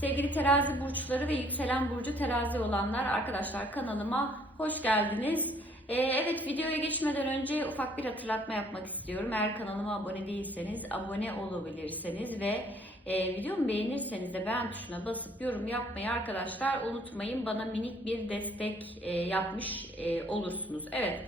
Sevgili terazi burçları ve yükselen burcu terazi olanlar arkadaşlar kanalıma hoş geldiniz. Ee, evet videoya geçmeden önce ufak bir hatırlatma yapmak istiyorum. Eğer kanalıma abone değilseniz abone olabilirseniz ve e, videomu beğenirseniz de beğen tuşuna basıp yorum yapmayı arkadaşlar unutmayın. Bana minik bir destek e, yapmış e, olursunuz. Evet.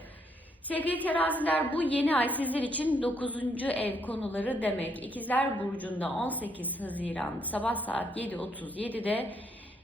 Sevgili teraziler bu yeni ay sizler için 9. ev konuları demek. İkizler Burcu'nda 18 Haziran sabah saat 7.37'de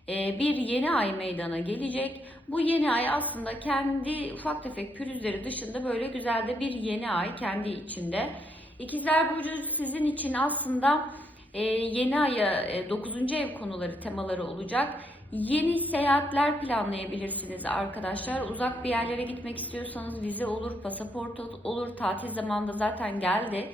e, bir yeni ay meydana gelecek. Bu yeni ay aslında kendi ufak tefek pürüzleri dışında böyle güzel de bir yeni ay kendi içinde. İkizler Burcu sizin için aslında e, yeni aya 9. ev konuları temaları olacak. Yeni seyahatler planlayabilirsiniz arkadaşlar. Uzak bir yerlere gitmek istiyorsanız vize olur, pasaport olur. Tatil zamanında zaten geldi.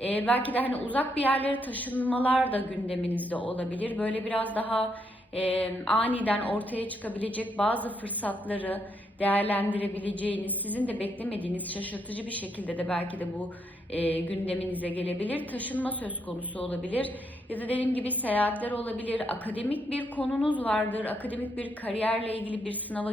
Ee, belki de hani uzak bir yerlere taşınmalar da gündeminizde olabilir. Böyle biraz daha e, aniden ortaya çıkabilecek bazı fırsatları değerlendirebileceğiniz, sizin de beklemediğiniz şaşırtıcı bir şekilde de belki de bu e, gündeminize gelebilir. Taşınma söz konusu olabilir. Ya da dediğim gibi seyahatler olabilir. Akademik bir konunuz vardır. Akademik bir kariyerle ilgili bir sınava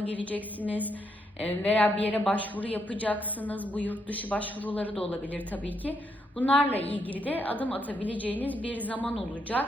gireceksiniz. E, veya bir yere başvuru yapacaksınız. Bu yurt dışı başvuruları da olabilir tabii ki. Bunlarla ilgili de adım atabileceğiniz bir zaman olacak.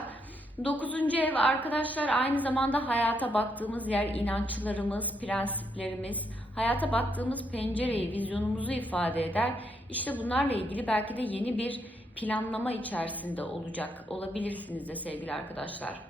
Dokuzuncu ev arkadaşlar aynı zamanda hayata baktığımız yer inançlarımız, prensiplerimiz, hayata baktığımız pencereyi, vizyonumuzu ifade eder. İşte bunlarla ilgili belki de yeni bir planlama içerisinde olacak olabilirsiniz de sevgili arkadaşlar.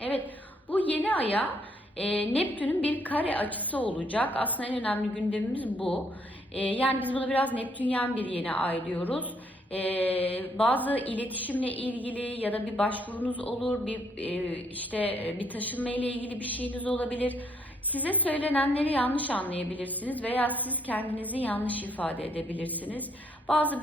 Evet bu yeni aya e, Neptün'ün bir kare açısı olacak. Aslında en önemli gündemimiz bu. E, yani biz bunu biraz Neptünyen bir yeni ay diyoruz. Ee, bazı iletişimle ilgili ya da bir başvurunuz olur, bir e, işte bir taşınma ile ilgili bir şeyiniz olabilir. Size söylenenleri yanlış anlayabilirsiniz veya siz kendinizi yanlış ifade edebilirsiniz. Bazı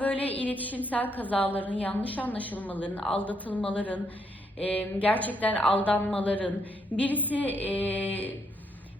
böyle iletişimsel kazaların, yanlış anlaşılmaların, aldatılmaların, e, gerçekten aldanmaların, birisi e,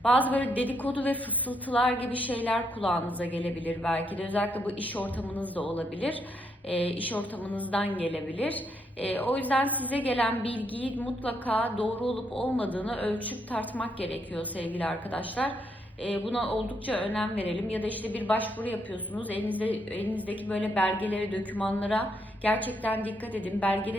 bazı böyle dedikodu ve fısıltılar gibi şeyler kulağınıza gelebilir belki de. Özellikle bu iş ortamınızda olabilir e, iş ortamınızdan gelebilir. E, o yüzden size gelen bilgiyi mutlaka doğru olup olmadığını ölçüp tartmak gerekiyor sevgili arkadaşlar. E, buna oldukça önem verelim. Ya da işte bir başvuru yapıyorsunuz. Elinizde elinizdeki böyle belgelere, dokümanlara gerçekten dikkat edin. Belgede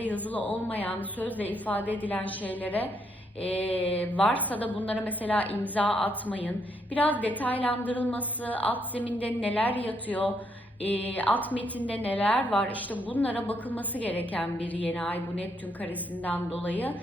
yazılı olmayan, sözle ifade edilen şeylere e, varsa da bunlara mesela imza atmayın. Biraz detaylandırılması, alt zeminde neler yatıyor, e, alt metinde neler var işte bunlara bakılması gereken bir yeni ay bu Neptün karesinden dolayı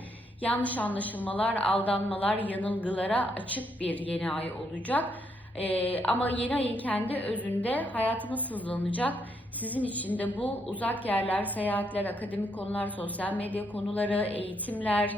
yanlış anlaşılmalar, aldanmalar, yanılgılara açık bir yeni ay olacak. E, ama yeni ayın kendi özünde hayatınız hızlanacak. Sizin için de bu uzak yerler, seyahatler, akademik konular, sosyal medya konuları, eğitimler,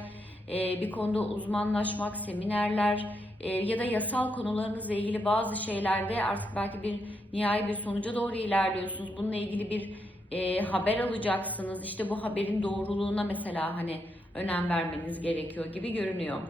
e, bir konuda uzmanlaşmak, seminerler, e, ya da yasal konularınızla ilgili bazı şeylerde artık belki bir nihai bir sonuca doğru ilerliyorsunuz. Bununla ilgili bir e, haber alacaksınız. İşte bu haberin doğruluğuna mesela hani önem vermeniz gerekiyor gibi görünüyor.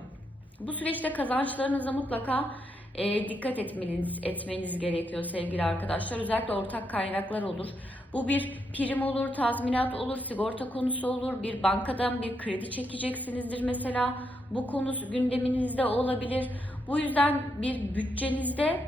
Bu süreçte kazançlarınıza mutlaka e, dikkat etmeniz, etmeniz gerekiyor sevgili arkadaşlar. Özellikle ortak kaynaklar olur. Bu bir prim olur, tazminat olur, sigorta konusu olur, bir bankadan bir kredi çekeceksinizdir mesela. Bu konu gündeminizde olabilir. Bu yüzden bir bütçenizde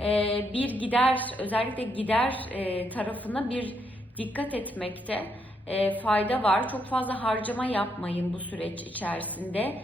e, bir gider, özellikle gider e, tarafına bir dikkat etmekte e, fayda var. Çok fazla harcama yapmayın bu süreç içerisinde.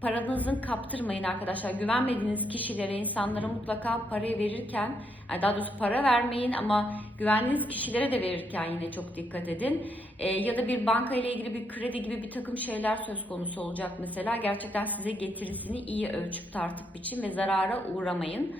Paranızın kaptırmayın arkadaşlar. Güvenmediğiniz kişilere, insanlara mutlaka parayı verirken, yani daha doğrusu para vermeyin ama güvendiğiniz kişilere de verirken yine çok dikkat edin. E, ya da bir banka ile ilgili bir kredi gibi bir takım şeyler söz konusu olacak mesela. Gerçekten size getirisini iyi ölçüp tartıp biçin ve zarara uğramayın.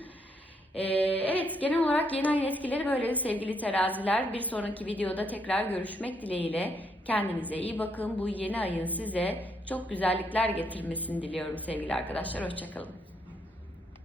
Ee, evet genel olarak yeni ayın etkileri böyle sevgili teraziler. Bir sonraki videoda tekrar görüşmek dileğiyle. Kendinize iyi bakın. Bu yeni ayın size çok güzellikler getirmesini diliyorum sevgili arkadaşlar. Hoşçakalın.